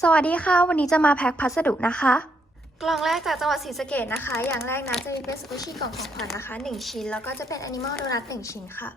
สวัสดีค่ะ วันนี้จะมาแพ็คพัสดุนะคะ กล่องแรกจากจังหวัดศรีสะเกดนะคะ อย่างแรกนะจะมีเป็นสกุชี่กล่องของขวัญนะคะ 1 ชิ้น แล้วก็จะเป็นแอนิมอลโดนัท1ชิ้นค่ะ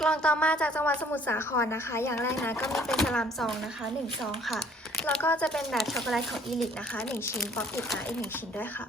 กล่องต่อมาจากจังหวัดสมุทรสาครนะคะ อย่างแรกนะก็มีเป็นสลามซองนะคะ1ซองค่ะ แล้วก็จะเป็นแบบช็อกโกแลตของอีลิกนะคะ 1 ชิ้นป๊อปอิดนะอีก1ชิ้นด้วยค่ะ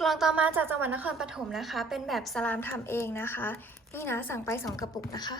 กล่องต่อมาจากจังหวัดนครปฐมนะคะ เป็นแบบสลามทำเองนะคะ นี่นะสั่งไป 2 กระปุกนะคะ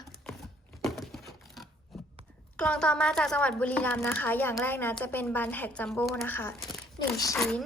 ล่องต่อมาจากจังหวัดบุรีรัมย์นะคะ อย่างแรกนะจะเป็นบันแท็กจัมโบ้นะคะ 1 ชิ้น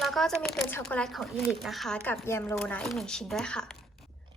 แล้วก็จะมีเป็นช็อกโกแลตของอีลิกนะคะ กับแยมโรนะอีก 1 ชิ้นด้วยค่ะ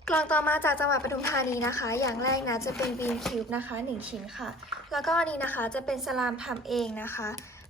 กล่องต่อมาจากจังหวัดปทุมธานีนะคะ อย่างแรกนะจะเป็นบีนคิวบ์นะคะ 1 ชิ้นค่ะ แล้วก็อันนี้นะคะจะเป็นสลามทำเองนะคะ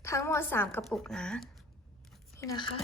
ทั้งหมด 3 กระปุกนะนี่นะคะ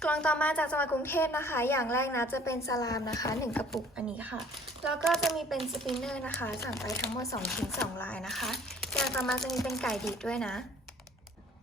กล่ องต่อมาจากจังหวัดกรุงเทพนะคะ อย่างแรกนะจะเป็นสลามนะคะ 1 กระปุกอันนี้ค่ะ แล้วก็จะมีเป็นสปินเนอร์นะคะ สั่งไปทั้งหมด2ชิ้น2ลายนะคะ อย่างต่อมาจะมีเป็นไก่ดีดด้วยนะ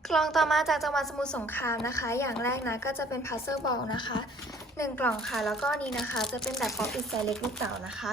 กล่องต่อมาจากจังหวัดสมุทรสงครามนะคะ อย่างแรกนะก็จะเป็นพัซเซิลบอลนะคะ 1 กล่องค่ะ แล้วก็นี้นะคะ จะเป็นแบบป๊อปอิดไซเล็กลูกเต๋านะคะ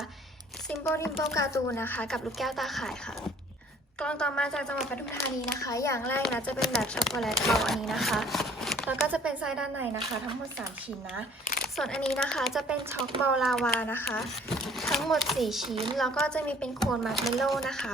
ซิมโบลิมโบการ์ตูนนะคะ กับลูกแก้วตาข่ายค่ะ กล่องต่อมาจากจังหวัดปทุมธานีนะคะ อย่างแรกนะจะเป็นแบบช็อกโกแลตเบาอันนี้นะคะ แล้วก็จะเป็นไส้ด้านในนะคะ ทั้งหมด 3 ชิ้นนะ ส่วนอันนี้นะคะจะเป็นช็อกบอลลาวานะคะ ทั้งหมด 4 ชิ้น แล้วก็จะมีเป็นโคนมาร์เมลโล่นะคะ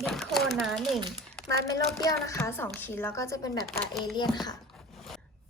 บิ๊กโคนนะ1มาร์เมลโล่เปรี้ยวนะคะ 2 ชิ้น แล้วก็จะเป็นแบบปลาเอเลี่ยนค่ะ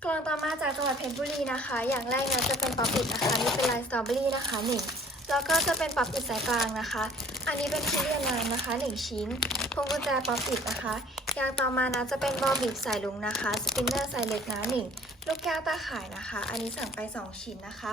กล่องต่อมาจากจังหวัดเพชรบุรีนะคะ อย่างแรกนะจะเป็นป๊อปอิดนะคะนี่เป็นลายสตรอเบอรี่นะคะ1แล้วก็จะเป็นป๊อปอิดสายกลางนะคะ อันนี้เป็นทุเรียนน้ำนะคะ 1 ชิ้น พวงกุญแจป๊อปอิดนะคะอย่างต่อมานะจะเป็นบอบีบสายลุงนะคะ สปินเนอร์สายเล็กนะหนึ่งลูกแก้วตาข่ายนะคะ อันนี้สั่งไป 2 ชิ้นนะคะ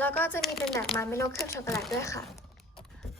แล้วก็จะมีเป็นแบบมาเมโลเคลือบช็อกโกแลตด้วยค่ะ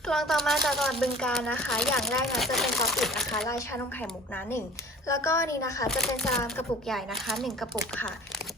กล่องต่อมาจากจังหวัดบึงกาฬนะคะ อย่างแรกนะจะเป็นป๊อปอิดนะคะลายชานมไข่มุกนะหนึ่งแล้วก็นี้นะคะจะเป็นซามกระปุกใหญ่นะคะ 1 กระปุกค่ะ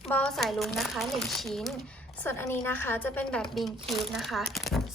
บอลสายลุงนะคะ 1 ชิ้น ส่วนอันนี้นะคะจะเป็นแบบบีนคิวบ์นะคะ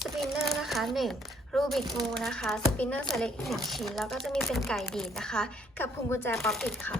สปินเนอร์นะคะ1รูบิกงูนะคะ สปินเนอร์สเล็กอีกหนึ่งชิ้น แล้วก็จะมีเป็นไก่ดีดนะคะ กับพวงกุญแจป๊อปอิดค่ะ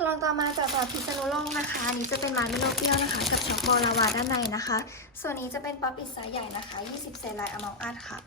กล่องต่อมาจากจังหวัดพิษณุโลกนะคะอันนี้จะเป็นมาร์เมโลเปี้ยวนะคะ กับช็อกโกลาวาด้านในนะคะ ส่วนนี้จะเป็นป๊อปอิดไซส์ใหญ่นะคะ 20 เซนลายอมองอัดค่ะ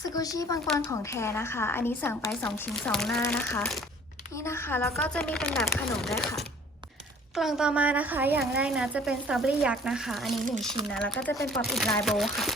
สกูชี่ปังปอนของแท้นะคะ อันนี้สั่งไป 2 ชิ้น 2 หน้านะคะ นี่นะคะ แล้วก็จะมีเป็นแบบขนมด้วยค่ะ กล่องต่อมานะคะ อย่างแรกนะจะเป็นสตรอเบอรี่ยักษ์นะคะ อันนี้ 1 ชิ้นนะ แล้วก็จะเป็นป๊อปอิดลายโบค่ะ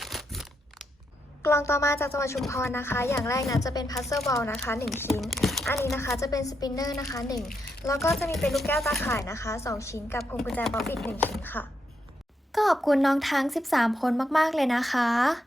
กล่องต่อมาจากจังหวัดชุมพรนะคะ อย่างแรกนะจะเป็นพัซเซิลบอลนะคะ 1 ชิ้น อันนี้นะคะจะเป็นสปินเนอร์นะคะ 1 แล้วก็จะมีเป็นลูกแก้วตาข่ายนะคะ 2 ชิ้นกับพวงกุญแจป๊อปอิด1ชิ้นค่ะ ก็ขอบคุณน้องทั้ง 13 คนมาก ๆ เลยนะคะ